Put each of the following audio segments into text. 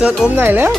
จดอุ้มหน่อยแล้ว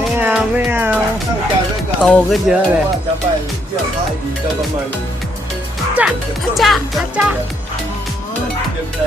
ไม่เอาไม่เอา ตั้งใจไว้ก่อนโตขึ้นเยอะเลย ว่าจะไปเที่ยวท่าไอดีเจ้าประมาณจ้ะจ้ะจ้ะเตรียมใจ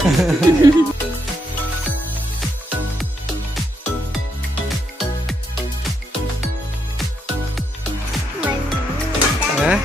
นะ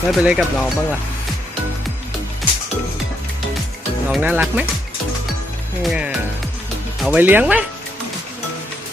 ไม่ไปเล่นกับน้องบ้างล่ะ น้องน่ารักไหมง่าเอาไปเลี้ยงไหม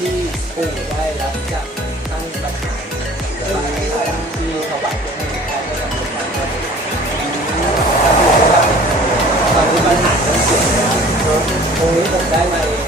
ที่ปู่ได้รับจากท่านประธานที่ถวายเป็นพระก็จะเป็นพระตอนนี้ปัญหาต้องเสียแล้วตรงนี้ผมได้มาเอง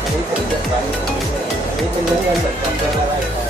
อันนี้ผมเก็บไว้ตรงนี้อันนี้เป็นเรื่องเงินเหมือนกันเป็นอะไรของ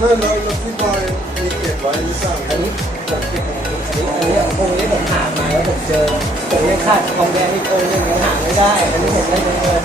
นั่นเราเราคิด อันนี้ผมเก็บอันนี้อันนี้อันนี้องค์นี้ผมหามาแล้วผมเจอผมยังขาดทองแดงอีกองค์นึงยังหาไม่ได้ อันนี้ผมได้เงิน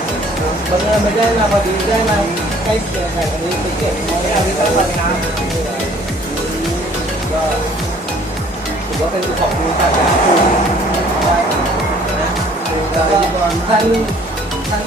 บังเอิญไม่ได้มาพอดีได้มาใกล้เคียงกันอันนี้ไปเก็บเอาไว้อันนี้ก็มาน้ำก็ถือว่าเป็นของบูชาการปู่นะแล้วก็ท่านท่าน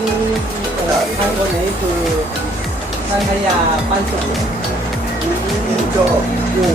ท่านคนนี้คือท่านพญาปั้นสุข จบอยู่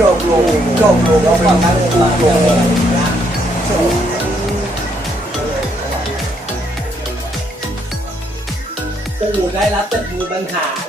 จบลงจบลงแล้วเป็ก่อนนตั้งองค์ลมาเจงอนะจบปู่ได้รับจากมือบรรหาร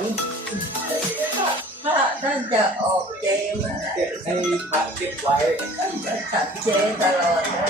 ถ้าท่านจะออกเจมส์เก็บให้พระเก็บไว้ท่านจะฉันเจตลอดนะ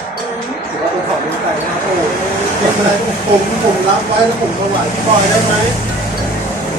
ถือว่าเป็นของบูชาหน้าปู่ผมผมรับไว้แล้วผมถวายพี่บอยได้ไหม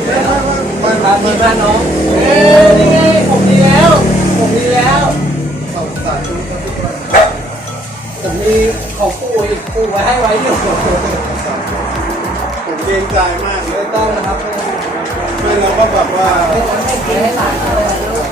ด้ไหมว่ามันพระมัพี่นพระน้องเอ้ยนี่ไงผมดีแล้ว ผมดีแล้วสาสาธุครับพี่บอยผมมีของปู่อีกปู่ไว้ให้ไว้อยู่ผมเกรงใจมากเลไม่ยต้องนะครับไม่ต้องไม่เราก็แบบว่าไม่ต้องให้กินให้หลานเลย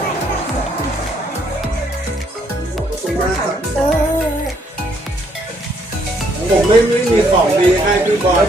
ผมไม่ไม่มีของดีให้พี่บอย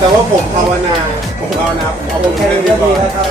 แต่ว่าผมภาวนา ผมภาวนาผมเอาโอบุญเคให้ก็พี่อดียแล้วครับ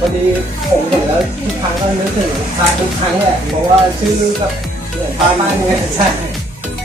วันนี้ผมเห็นแล้วทุกครั้งก็นึกถึงพระทุกครั้งแหละเพราะว่าชื่อกับเหมือนพระบ้านเนี่ยใช่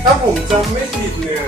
ถ้าผมจำไม่ผิดเนี่ย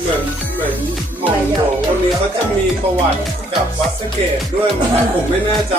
เหมือนเหมือนหมอมหลวงคนนี้เขาจะมีประวัติกับวัดสะเกตด้วยเหมือนผมไม่แน่ใจ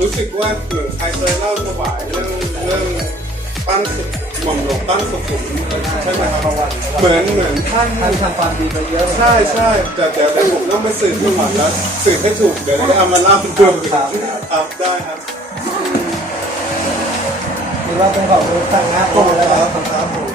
รู้สึกว่าเหมือนใครเคยเล่าถวายเรื่องเรื่องปั้นสุข หม่อมหลวงปั้นสุขุมใช่ไหมครับเหมือนเหมือนท่านท่านทำความดีมาเยอะใช่ใช่แต่เดี๋ยวเดี๋ยวผมต้องไปสืบดูก่อนแล้วสืบให้ถูกเดี๋ยวจะเอามาเล่าดูครับได้ครับคิดว่าเป็นของรู้สั่งหน้าขปูอบคุณแล้วคกัรันบครับผม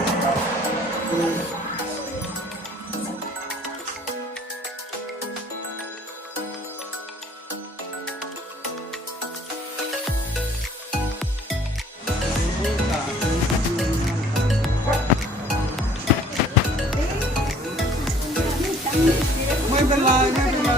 ไม่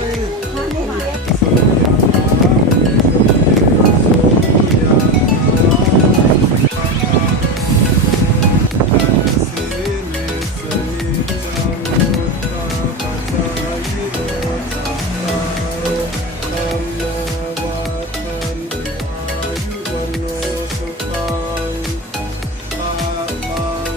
ไ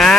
นะ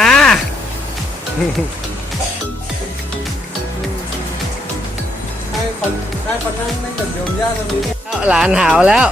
ให้คนให้คนนั่งนั่งกับโยมย่าตรงนี้หลานหาวแล้ว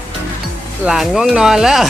หลานง่วงนอนแล้ว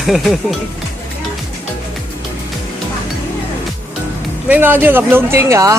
ไม่นอนอยู่กับลุงจริงเหรอ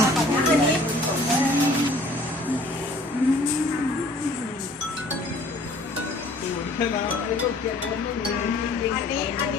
อันนี้อัน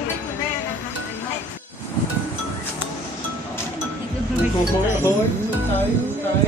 โอ้โหโอ้ยสุดท้ายสุดท้าย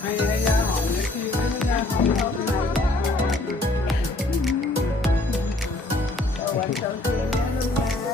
ให้ให้ยาหอมเล็กทีให้ยาหอมหอมวันสองคืนนะลูกนะค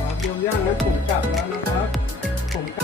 รับโยมย่างนั้นผมกลับแล้วนะครับ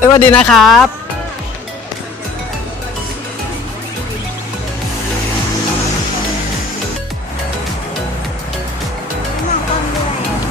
สวัสดีนะครับ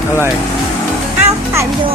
อะไรอ้าวถ่ายวิดีโอ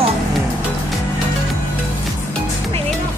ไม่ได้หรอก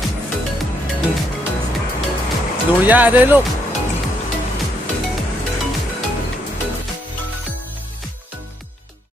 ดูย่าด้วยลูก